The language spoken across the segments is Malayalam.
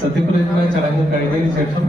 സത്യപ്രതിജ്ഞ ചടങ്ങ് കഴിഞ്ഞതിന് ശേഷം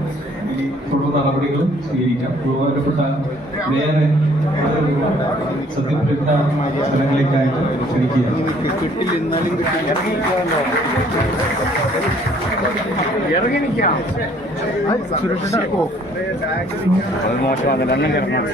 ഈ തുടർ നടപടികളും സ്വീകരിക്കാം. ബഹുമാനപ്പെട്ട മേയറെ സത്യപ്രതിജ്ഞ ചടങ്ങിലേക്കായിട്ട് മോശമാണ് എണ്ണം കിടക്കണം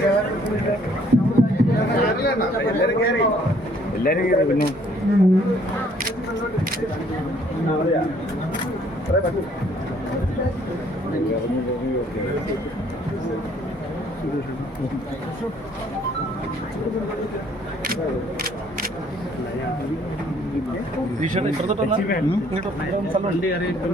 എല്ലാരും കയറി പിന്നെ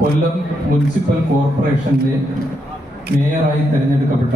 കൊല്ലം മുനിസിപ്പൽ കോർപ്പറേഷന്റെ മേയറായി തെരഞ്ഞെടുക്കപ്പെട്ട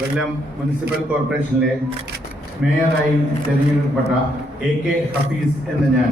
കൊല്ലം മുനിസിപ്പൽ കോർപ്പറേഷനിലെ മേയറായി തെരഞ്ഞെടുക്കപ്പെട്ട എ കെ ഹഫീസ് എന്ന ഞാൻ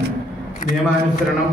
നിയമാനുസരണം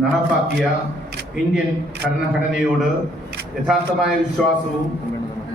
നടപ്പാക്കിയ ഇന്ത്യൻ ഭരണഘടനയോട് യഥാർത്ഥമായ വിശ്വാസവും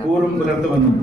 കൂറും പുലർത്തുമെന്നും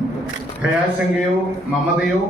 ഭയാശങ്കയോ മമതയോ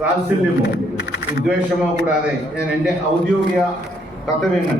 വാത്സല്യമോ വിദ്വേഷമോ കൂടാതെ ഞാൻ എന്റെ ഔദ്യോഗിക കർത്തവ്യങ്ങൾ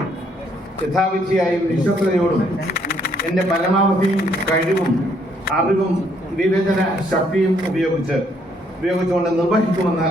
യഥാവിധിയായും വിശ്വസ്തയോടും എന്റെ പരമാവധി കഴിവും അറിവും വിവേചന ശക്തിയും ഉപയോഗിച്ച് ഉപയോഗിച്ചുകൊണ്ട് നിർവഹിക്കുമെന്ന്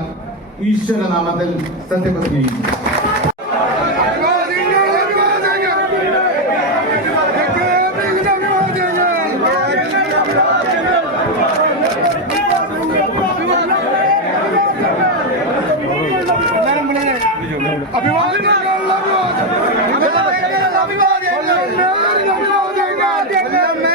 ഈശ്വര നാമത്തിൽ സത്യപ്രതിജ്ഞ ചെയ്യുന്നു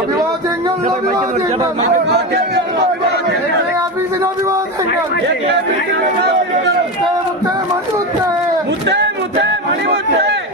അഭിവാദ്യങ്ങൾ അഭിവാദ്യങ്ങൾ അഭിവാദ്യങ്ങൾ.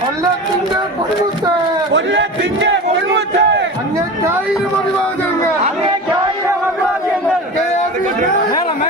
കൊല്ലത്തിന്റെ പൊടിമുത്ത് കൊല്ലത്തിന്റെ പൊടിമുത്ത് അങ്ങേക്കായിരം അഭിവാദ്യങ്ങൾ. അങ്ങേക്കായിരം അഭിവാദ്യങ്ങൾ. കൊല്ലം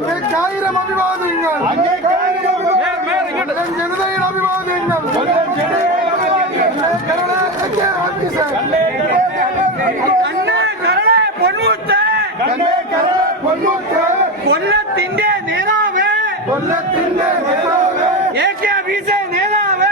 ജനതയുടെ അഭിവാദ്യങ്ങൾ കൊല്ലത്തിന്റെ നേതാവ് കൊല്ലത്തിന്റെ നേതാവ് എ കെ അഭീസെ നേതാവ്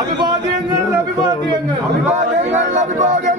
അഭിവാദ്യങ്ങൾ അഭിവാദ്യങ്ങൾ അഭിവാദ്യങ്ങൾ അഭിവാദ്യങ്ങൾ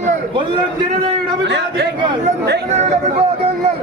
കൊല്ലം ജനതയുടെ കൊല്ലം ജനതയുടെ അഭിവാദ്യങ്ങൾ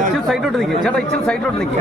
ഇച്ചിരി സൈഡിലോട്ട് നിൽക്കുക ചേട്ടാ ഇച്ചിരി സൈഡിലോട്ട് നിൽക്കുക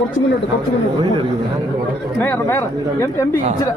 കുറച്ച് മുന്നോട്ട് കുറച്ച് മുന്നോട്ട്. മേയർ മേയർ എം പി ഇച്ചിരി.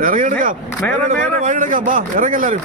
ഇറങ്ങിയെടുക്കാം. മേലെ, മേലെ. വഴിയെടുക്കാം. വാ ഇറങ്ങെല്ലാരും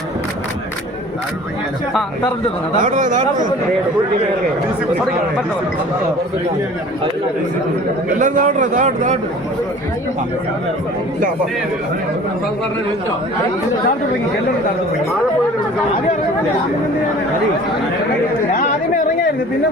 ആ തറഞ്ഞു താഴോട്ട് താഴോട്ട് എല്ലാരും താഴോട്ട് താഴോട്ട് താഴോട്ട് ഞാൻ ആദ്യമേ ഇറങ്ങിയായിരുന്നു പിന്നെ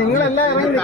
നിങ്ങളെല്ലാം ഇറങ്ങി.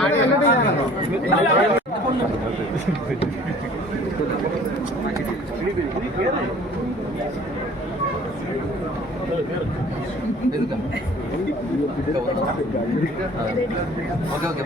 ഓക്കെ ഓക്കെ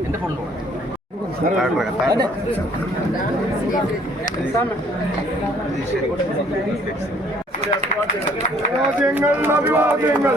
എന്റെ ഫോൺ അഭിവാദ്യങ്ങൾ അഭിവാദ്യങ്ങൾ.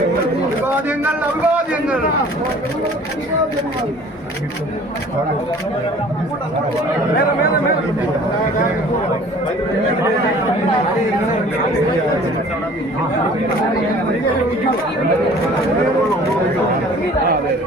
അഭിവാദ്യങ്ങൾ അഭിവാദ്യങ്ങൾ അഭിവാദ്യങ്ങൾ മേലെ മേലെ മേലെ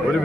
അതിലും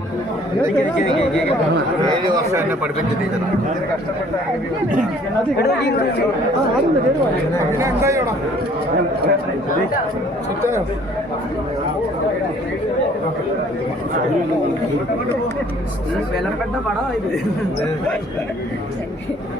ഏഴ് വർഷം എന്നെ പഠിപ്പിച്ച ടീച്ചറാണ്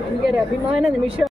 എനിക്കൊരു അഭിമാന നിമിഷം